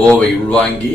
ஓவை உள்வாங்கி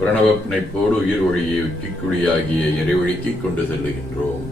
பிரணவ பிணைப்போடு உயிர் ஒளியை உச்சிக்குழியாகிய இறைவழிக்கு கொண்டு செல்லுகின்றோம்.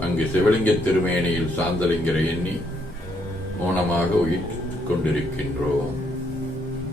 அங்கு சிவலிங்க திருமேனியில் சாந்தலிங்கரை எண்ணி மௌனமாக உயிர் கொண்டிருக்கின்றோம்.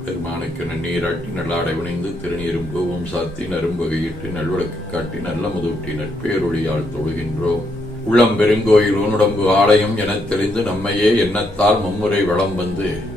பெருமானுக்கு நன்னீராட்டி நல்லாடை உணைந்து திருநீரும் பூவும் சாத்தி நரும்பகையிட்டு நல்விளக்கு காட்டி நல்ல முதுட்டி நட்பேரொழியால் தொழுகின்றோம். உள்ளம் பெருங்கோயில் ஊனுடம்பு ஆலயம் எனத் தெரிந்து நம்மையே எண்ணத்தால் மும்முறை வளம் வந்து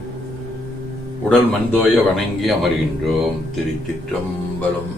உடல் மண்தோய வணங்கி அமர்கின்றோம். திருச்சிற்றம்பலம்.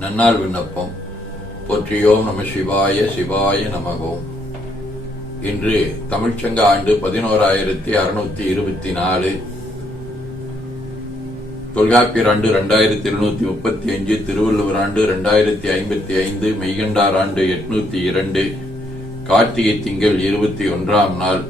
நன்னார் விண்ணப்பம். போற்றியோம் நம சிவாய சிவாய நமகோம் இன்று தமிழ்ச்சங்க ஆண்டு பதினோராயிரத்தி அறுநூத்தி இருபத்தி நாலு தொல்காப்பியர் ஆண்டு ரெண்டாயிரத்தி எழுநூத்தி முப்பத்தி அஞ்சு திருவள்ளுவர் ஆண்டு ரெண்டாயிரத்தி ஐம்பத்தி ஐந்து மெய்கண்டார் ஆண்டு எட்நூத்தி இரண்டு கார்த்திகை திங்கள் இருபத்தி ஒன்றாம் நாள்.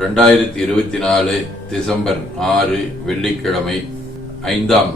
ரெண்டாயிரத்தி இருபத்தி நாலு டிசம்பர் ஆறு வெள்ளிக்கிழமை ஐந்தாம்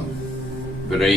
விரை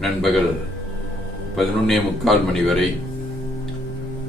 நண்பகல் பதினொன்னே முக்கால் மணி வரை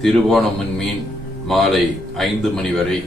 திருவோணம் மீன் மாலை ஐந்து மணி வரை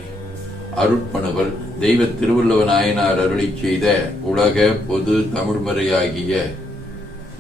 அருட்பணுவல் தெய்வ திருவள்ளுவ நாயனார் அருளி செய்த உலக பொது தமிழ்மறையாகிய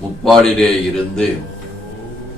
முப்பாடிலே இருந்து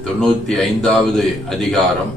தொண்ணூத்தி ஐந்தாவது அதிகாரம்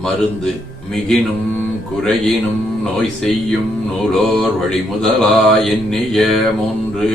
மருந்து மிகினும் குறையினும் நோய் செய்யும் நூலோர் வழி முதலா எண்ணிய மூன்று.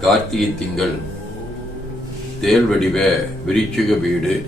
கார்த்திகை திங்கள் தேல் வடிவ விரிச்சுக வீடு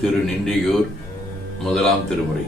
திரு நின்றியூர் முதலாம் திருமுறை.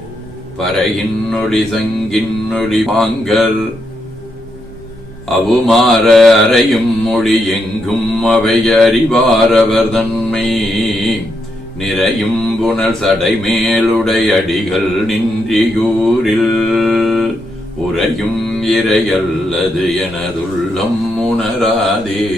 பறையின் ஒளி சங்கின் வாங்கல் அவுமாற அறையும் மொழி எங்கும் அவை அறிவாரவர் தன்மை. நிறையும் புனல் சடை மேலுடை அடிகள் நின்றியூரில். உறையும் இறையல்லது எனதுள்ளம் உணராதே.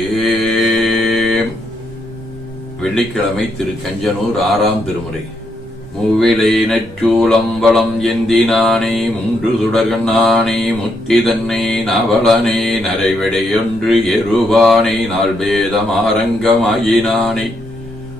வெள்ளிக்கிழமை திரு கஞ்சனூர் ஆறாம் திருமுறை. மூவிலை நச்சூலம் வளம் எந்தினானே மூன்று சுடர்கண்ணானே முத்தி தன்னை நவலனே நரைவிடையொன்று எருவானை நாள் ஆரங்கமாயினானே.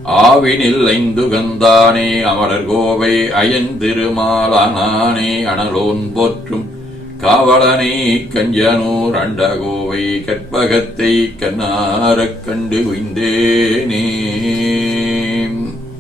ஆவினில் ஐந்துகந்தானே அமரர் கோவை அயன் திருமாலானானே அனலோன் போற்றும் காவலனை கஞ்சனூர் அண்டகோவை கற்பகத்தை கண்ணாரக் கண்டு உய்ந்தேனே.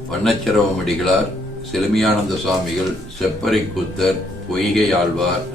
வண்ணச்சிரவமடிகளார் செலுமியானந்த சுவாமிகள் செப்பரை கூத்தர் பொய்கை ஆழ்வார்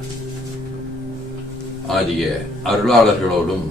ஆகிய அருளாளர்களோடும்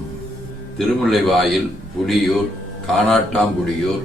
திருமுல்லைவாயில் புலியூர் காணாட்டாம்புலியூர்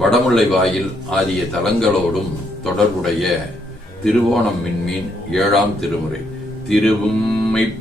வடமுல்லை வாயில் ஆகிய தலங்களோடும் தொடர்புடைய திருவோணம் மின்மீன் ஏழாம் திருமுறை. திருவும்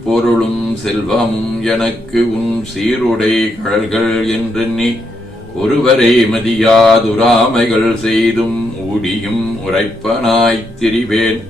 பொருளும் செல்வமும் எனக்கு உன் சீருடை கழல்கள் நீ ஒருவரை மதியாதுராமைகள் செய்தும் ஊடியும் உரைப்பனாய்த் திரிவேன்.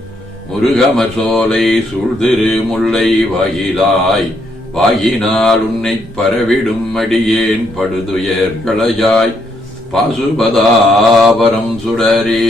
முருகமர் சோலை சூழ்திரு முல்லை வாயிலாய் வாயினால் உன்னைப் பரவிடும் அடியேன் படுதுயர்களையாய் பாசுபதாவரம் சுடரே.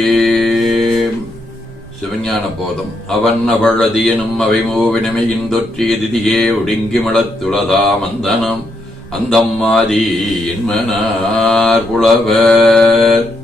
சிவஞான போதம் அவன் அவளதியனும் அவை மூவினமையின் தொற்றிய திதியே ஒடுங்கி மலத்துளதா மந்தனம். அந்தம்மாதி என்மனார் புலவர்.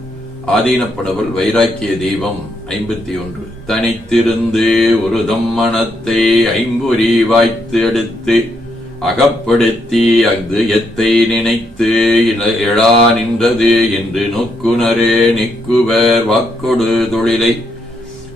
ஆதீனப்படவல் வைராக்கிய தீபம் ஐம்பத்தி ஒன்று தனித்திருந்து ஒரு தம்மணத்தை ஐம்புரி வாய்த்து எடுத்து அகப்படுத்தி அஃது எத்தை நினைத்து எழா நின்றது என்று நோக்குனரே நிக்குவர் வாக்கொடு தொழிலை.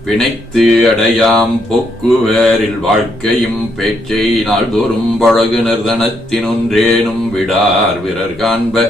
பிணைத்து அடையாம் போக்குவரில் வாழ்க்கையும் பேச்சை நாள்தோறும் பழகுனர் தனத்தினொன்றேனும் விடார் விரர் காண்ப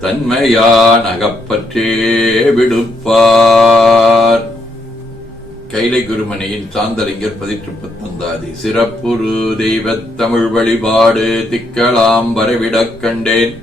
தன்மையான் அகப்பற்றே விடுப்பார். கைலை குருமணியின் சாந்தலிங்கர் பதிற்றுப்பத்தந்தாதி சிறப்புரு தெய்வத் தமிழ் வழிபாடு திக்கலாம் வரவிடக் கண்டேன்.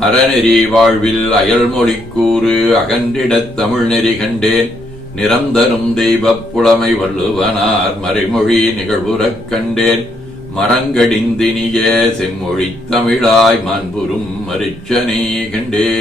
அறநெறி வாழ்வில் அயல்மொழி கூறு அகன்றிடத் தமிழ் நெறி கண்டேன். நிரந்தரும் தெய்வப் புலமை வள்ளுவனார் மறைமொழி நிகழ்வுறக் கண்டேன். மரங்கடிந்தினிய செம்மொழி தமிழாய் மான்புறும் மரிச்சனை கண்டே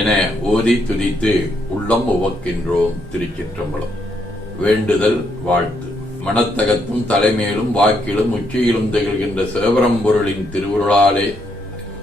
என ஓதி துதித்து உள்ளம் உவக்கின்றோம் திருச்சிற்றம்பலம். வேண்டுதல் வாழ்த்து. மனத்தகத்தும் தலைமையிலும் வாக்கிலும் உச்சியிலும் திகழ்கின்ற சிவபரம்பொருளின் திருவுருளாலே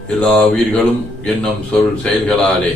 எல்லா உயிர்களும் என்னும் சொல் செயல்களாலே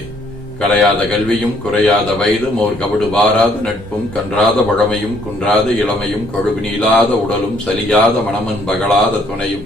கலையாத கல்வியும் குறையாத வயதும் ஓர் கபடு வாராத நட்பும் கன்றாத பழமையும் குன்றாத இளமையும் கொழுவினிலாத உடலும் சலியாத மனமன் பகலாத துணையும்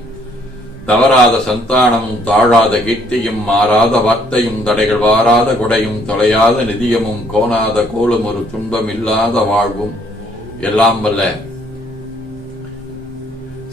தவறாத சந்தானமும் தாழாத கீர்த்தியும் மாறாத வார்த்தையும் தடைகள் வாராத குடையும் தொலையாத நிதியமும் கோணாத கோலும் ஒரு துன்பம் இல்லாத வாழ்வும் எல்லாம் வல்ல.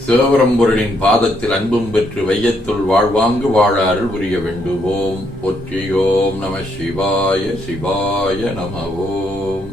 சிவபரம்பொருளின் பாதத்தில் அன்பும் பெற்று வையத்துள் வாழ்வாங்கு வாழ அருள் புரிய வேண்டுவோம். போற்றியோம் நம சிவாய சிவாய நம ஓம்.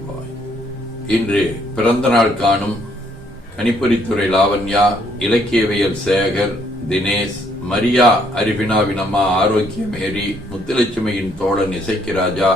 இன்று பிறந்த நாள் காணும் கணிப்பொறித்துறை லாவண்யா இலக்கியவியல் சேகர் தினேஷ் மரியா அறிவினாவின் அம்மா ஆரோக்கியமேரி முத்துலட்சுமியின் தோழன் இசைக்கு ராஜா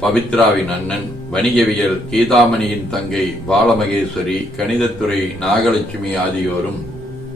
பவித்ராவின் அண்ணன் வணிகவியல் கீதாமணியின் தங்கை பாலமகேஸ்வரி கணிதத்துறை நாகலட்சுமி ஆகியோரும்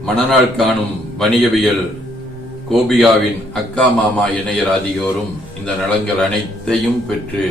மணநாள் காணும் வணிகவியல் கோபியாவின் அக்கா மாமா இணையர் ஆகியோரும் இந்த நலங்கள் அனைத்தையும் பெற்று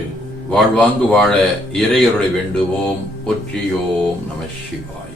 வாழ்வாங்கு வாழ இறையருளை வேண்டுவோம் போற்றியோம் நம சிவாய்.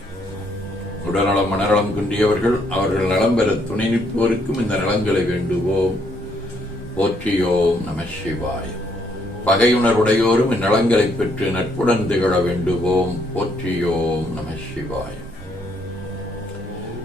உடல்நலம் மனநலம் குன்றியவர்கள் அவர்கள் நலம் பெற துணை நிற்போருக்கும் இந்த நலங்களை வேண்டுவோம் போற்றியோம் நம சிவாய். பகையுணர்வுடையோரும் இந்நலங்களை பெற்று நட்புடன் திகழ வேண்டுவோம் போற்றியோம் நம சிவாய்.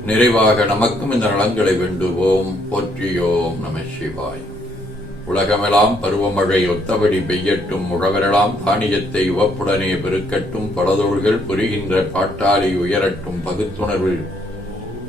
நிறைவாக நமக்கும் இந்த நலங்களை வேண்டுவோம் போற்றியோம் நம சிவாய். உலகமெல்லாம் பருவமழை ஒத்தபடி பெய்யட்டும் உழவரெல்லாம் தானியத்தை உவப்புடனே பெருக்கட்டும் பலதோள்கள் புரிகின்ற பாட்டாளி உயரட்டும் பகுத்துணர்வு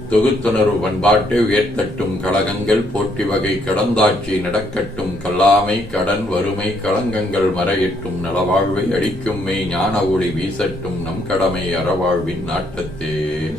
தொகுத்துணர்வு பண்பாட்டை உயர்த்தட்டும் கழகங்கள் போட்டி வகை கடந்தாட்சி நடக்கட்டும் கல்லாமை கடன் வறுமை களங்கங்கள் மறையட்டும் நலவாழ்வை அடிக்கும் மெய் ஞான ஒளி வீசட்டும் நம் கடமை அறவாழ்வின் நாட்டத்தே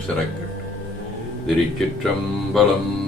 சிறக்கட்டும். திருச்சிற்றம்பலம்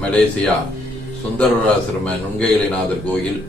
மலேசியா சுந்தரராசிரம நுண்கையிலைநாதர் கோயில்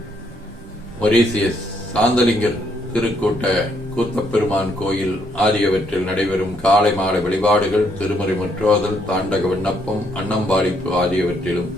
மொரீசியஸ் சாந்தலிங்கர் திருக்கூட்ட கூத்தப்பெருமான் கோயில் ஆகியவற்றில் நடைபெறும் காலை மாலை வழிபாடுகள் திருமறை முற்றோதல் தாண்டக விண்ணப்பம் அன்னம்பாளிப்பு ஆகியவற்றிலும்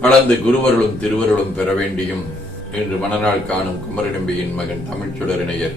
கலந்து குருவருளும் திருவருளும் பெற வேண்டியும் இன்று மணநாள் காணும் குமரநம்பியின் மகன் தமிழ்ச்சுடரிணையர்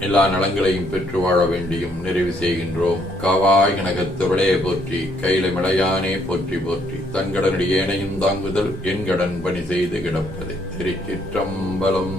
எல்லா நலங்களையும் பெற்று வாழ வேண்டியும் நிறைவு செய்கின்றோம். காவாய் கனகத்தொருளே போற்றி கையில மிளையானே போற்றி போற்றி தன்கடனடி ஏனையும் தாங்குதல் என் கடன் பணி செய்து கிடப்பது. திருச்சிற்றம்பலம்.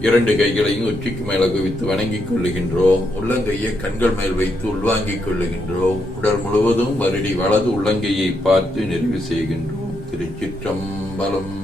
இரண்டு கைகளையும் உச்சிக்கு மேல குவித்து வணங்கிக் கொள்ளுகின்றோம். உள்ளங்கையை கண்கள் மேல் வைத்து உள்வாங்கிக் கொள்ளுகின்றோம். உடல் முழுவதும் வருடி வலது உள்ளங்கையை பார்த்து நிறைவு செய்கின்றோம். திருச்சிற்றம்பலம்.